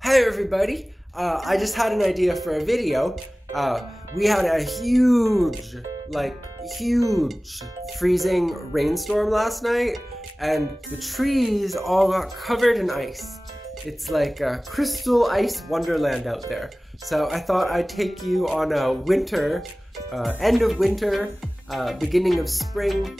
Hey everybody! Uh, I just had an idea for a video. Uh, we had a huge, like, huge freezing rainstorm last night, and the trees all got covered in ice. It's like a crystal ice wonderland out there. So I thought I'd take you on a winter, uh, end of winter, uh, beginning of spring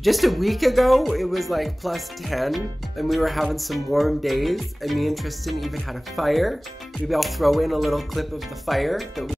just a week ago, it was like plus 10, and we were having some warm days, and me and Tristan even had a fire. Maybe I'll throw in a little clip of the fire. That we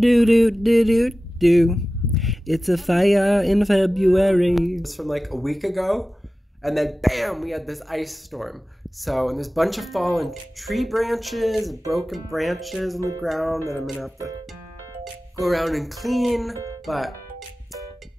Do do do do do. It's a fire in February. was from like a week ago, and then bam, we had this ice storm. So, and there's a bunch of fallen tree branches and broken branches on the ground that I'm gonna have to go around and clean, but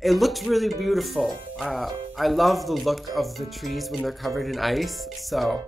it looked really beautiful. Uh, I love the look of the trees when they're covered in ice. So,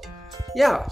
yeah,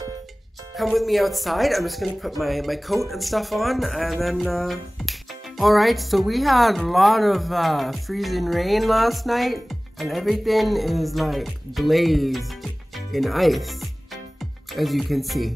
come with me outside. I'm just gonna put my, my coat and stuff on and then. Uh... Alright, so we had a lot of uh, freezing rain last night and everything is like glazed in ice, as you can see.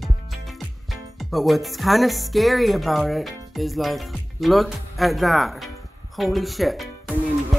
But what's kind of scary about it is like, look at that. Holy shit. I mean, like,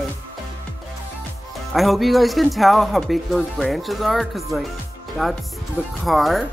I hope you guys can tell how big those branches are, because, like, that's the car.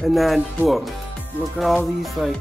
And then, boom. Look at all these, like,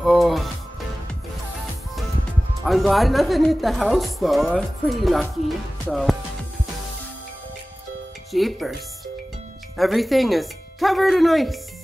oh. I'm glad nothing hit the house, though. I was pretty lucky, so. Jeepers. Everything is covered in ice.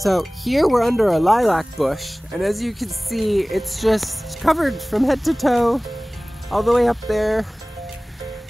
So here we're under a lilac bush, and as you can see, it's just covered from head to toe, all the way up there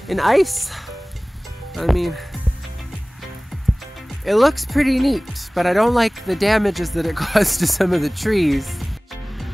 in ice. I mean, it looks pretty neat, but I don't like the damages that it caused to some of the trees.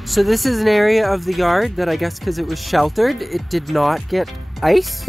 So this is an area of the yard that I guess because it was sheltered, it did not get ice.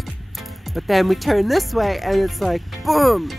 But then we turn this way and it's like, boom!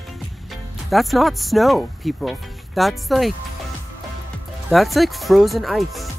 That's not snow, people. That's like that's like frozen ice.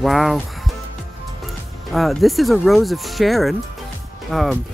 Wow. Uh, this is a rose of Sharon. Um,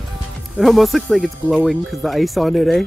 it almost looks like it's glowing because the ice on it, eh?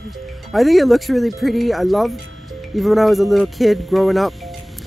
I think it looks really pretty. I love, even when I was a little kid growing up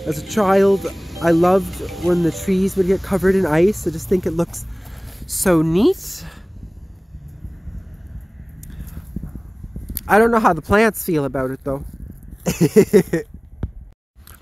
as a child, I loved when the trees would get covered in ice. I just think it looks so neat. I don't know how the plants feel about it though.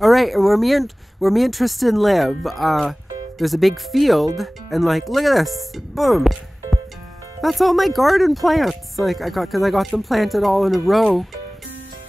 All right, and where me and where me and Tristan live, uh, there's a big field, and like, look at this, boom. That's all my garden plants. Like I got, cause I got them planted all in a row,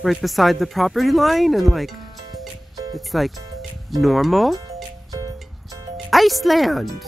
right beside the property line, and like, it's like normal Iceland.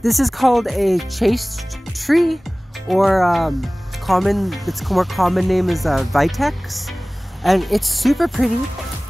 This is called a chaste tree, or um, common. Its more common name is uh, vitex, and it's super pretty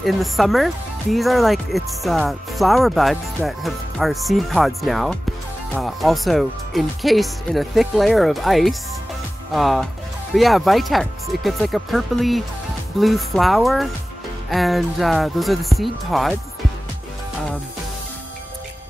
in the summer. These are like its uh, flower buds that have are seed pods now, uh, also encased in a thick layer of ice. Uh, but yeah, vitex. It gets like a purpley blue flower, and uh, those are the seed pods. Um,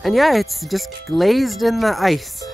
and yeah, it's just glazed in the ice.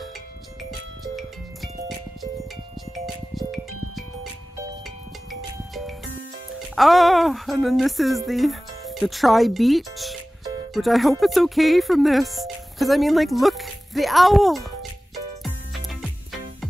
Oh, and then this is the the Tri Beach, which I hope it's okay from this. Because I mean, like, look, the owl.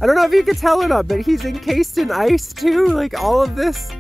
I don't know if you can tell or not, but he's encased in ice too. Like, all of this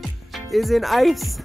is in ice.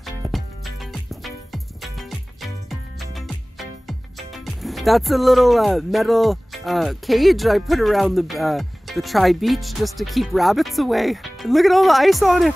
That's a little uh, metal uh, cage I put around the uh, the Tri Beach just to keep rabbits away. And look at all the ice on it.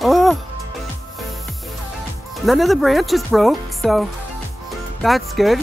Oh, none of the branches broke, so that's good.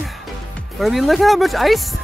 But I mean, look at how much ice.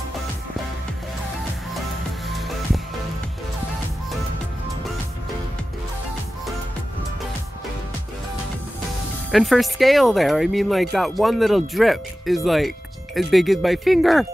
And for scale there, I mean like that one little drip is like as big as my finger.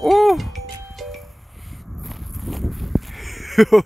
Oh.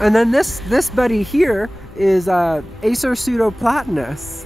and then this this buddy here is uh, Acer pseudoplatanus,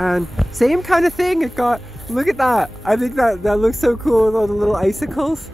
and same kind of thing. It got look at that. I think that that looks so cool with all the little icicles.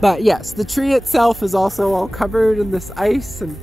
But yes, the tree itself is also all covered in this ice and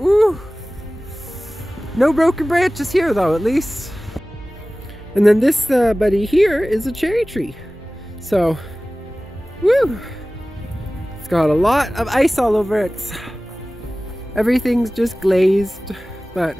ooh. No broken branches here though, at least. And then this uh, buddy here is a cherry tree. So, woo! It's got a lot of ice all over it. Everything's just glazed, but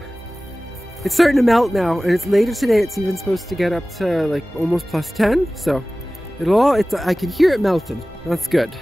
it's starting to melt now. And it's later today. It's even supposed to get up to like almost plus 10. So it'll all, it's, I can hear it melting. That's good.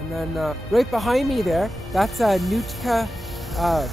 And then uh, right behind me there, that's a Nootka, uh,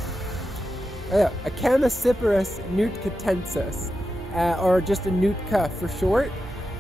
uh, a Chamaecyparis nootkatensis, uh, or just a Nootka for short.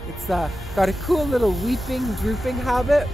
It's uh, got a cool little weeping, drooping habit.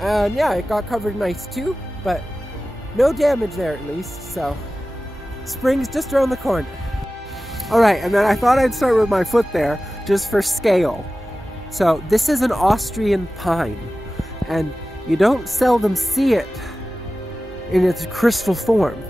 And yeah, it got covered nice too, but no damage there at least, so spring's just around the corner. All right, and then I thought I'd start with my foot there, just for scale. So this is an Austrian pine, and you don't seldom see it in its crystal form.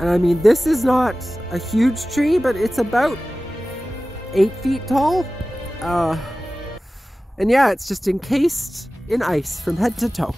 And I mean, this is not a huge tree, but it's about eight feet tall. Uh, and yeah, it's just encased in ice from head to toe.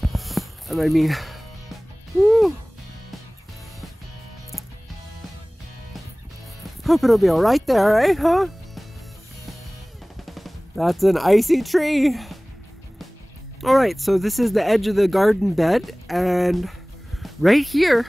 And I mean, Hope it'll be alright there, eh, huh? That's an icy tree. Alright, so this is the edge of the garden bed, and right here,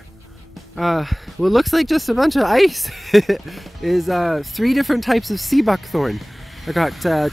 uh, what looks like just a bunch of ice is uh, three different types of sea buckthorn. I got uh,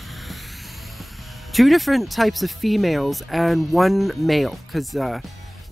two different types of females and one male, because uh,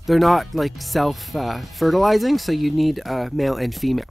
they're not like self-fertilizing, so you need a male and female.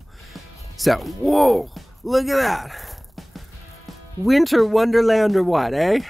So, whoa, look at that. Winter wonderland or what, eh?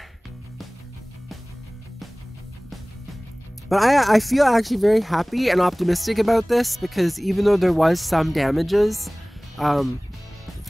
But I, I feel actually very happy and optimistic about this because even though there was some damages, um,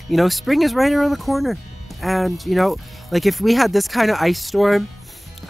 you know, spring is right around the corner. And, you know, like if we had this kind of ice storm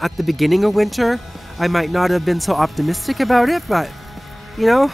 at the beginning of winter, I might not have been so optimistic about it, but, you know,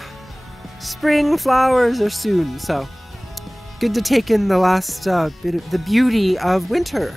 spring flowers are soon, so good to take in the last uh, bit of the beauty of winter.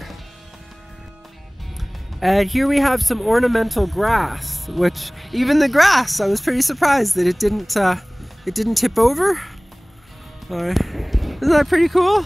And here we have some ornamental grass, which even the grass, I was pretty surprised that it didn't uh, it didn't tip over. Right. Isn't that pretty cool?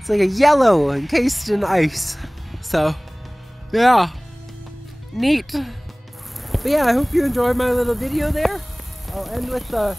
It's like a yellow encased in ice. So, yeah, neat. But yeah, I hope you enjoyed my little video there. I'll end with the, uh,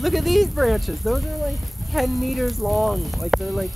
look at these branches. Those are like 10 meters long. Like they're like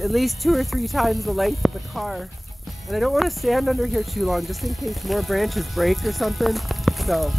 at least two or three times the length of the car. And I don't want to stand under here too long just in case more branches break or something. So,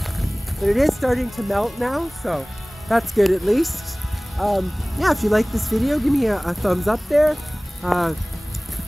but it is starting to melt now, so that's good at least. Um, yeah, if you like this video, give me a, a thumbs up there. Uh,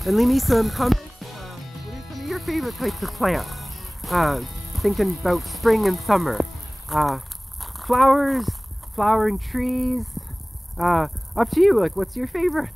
and leave me some comments. Uh, what are some of your favorite types of plants? Uh, thinking about spring and summer. Uh, flowers, flowering trees. Uh, up to you, like what's your favorite?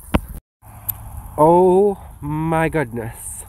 Oh my goodness.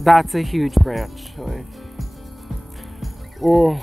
That's a huge branch. Like, oh.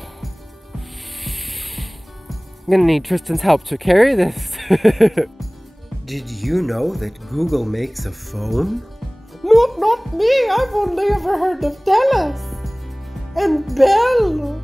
I'm gonna need Tristan's help to carry this. Did you know that Google makes a phone? Not, not me. I've only ever heard of Telus and Bell.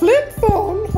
Flip phone.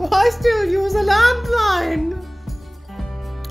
Oh, I still use a landline.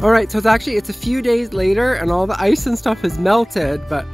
All right, so it's actually it's a few days later, and all the ice and stuff has melted, but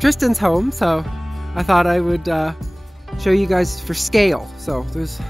Tristan's home, so I thought I would uh, show you guys for scale. So there's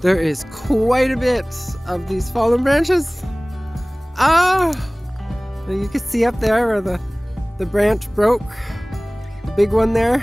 there is quite a bit of these fallen branches. Ah, you can see up there where the the branch broke, the big one there.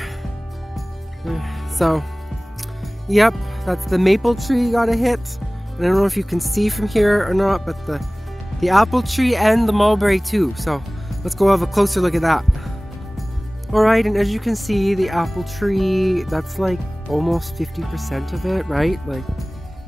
So, yep, that's the maple tree you got a hit. And I don't know if you can see from here or not, but the the apple tree and the mulberry too. So let's go have a closer look at that. Alright, and as you can see, the apple tree, that's like almost 50% of it, right? Like,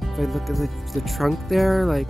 if I look at the, the trunk there, like,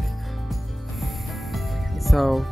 So,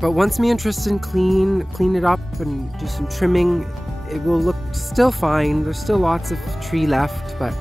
but once me and Tristan clean clean it up and do some trimming, it will look still fine. There's still lots of tree left, but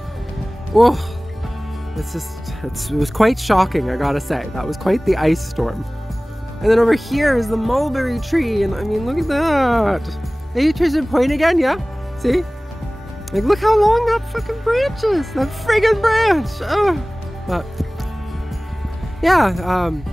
oh, it's just it's, it was quite shocking. I gotta say that was quite the ice storm. And then over here is the mulberry tree, and I mean, look at that. Hey, Tristan, point again, yeah? See? Like, look how long that fucking branch is. That friggin' branch. Oh. But yeah, um,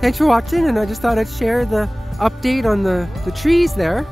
thanks for watching, and I just thought I'd share the update on the the trees there.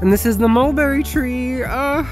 And this is the mulberry tree. Uh,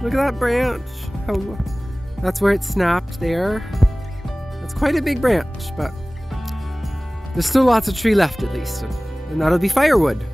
look at that branch. How, that's where it snapped there. That's quite a big branch, but there's still lots of tree left at least, and, that'll be firewood.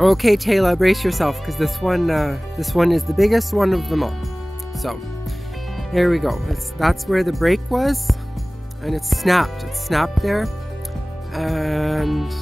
Okay, Taylor, brace yourself because this one, uh, this one is the biggest one of them all. So, there we go. It's, that's where the break was, and it snapped. It snapped there, and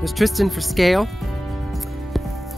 there's Tristan for scale,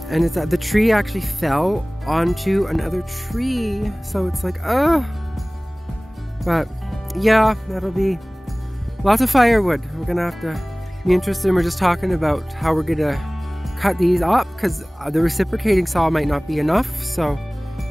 and it's that the tree actually fell onto another tree, so it's like, oh. But yeah, that'll be lots of firewood. We're gonna have to. Me and We're just talking about how we're gonna cut these up because uh, the reciprocating saw might not be enough so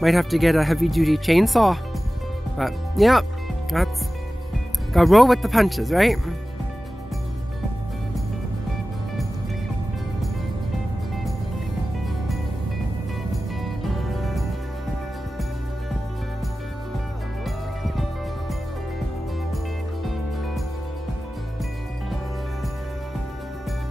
might have to get a heavy duty chainsaw but yeah that's gotta roll with the punches right